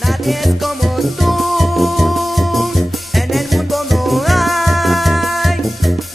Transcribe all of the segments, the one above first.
Nadie es como tú.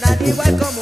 Nadie igual como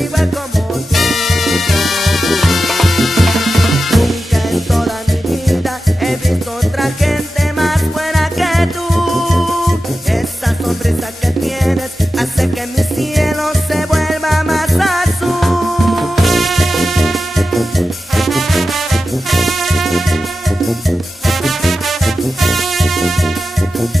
Thank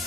you.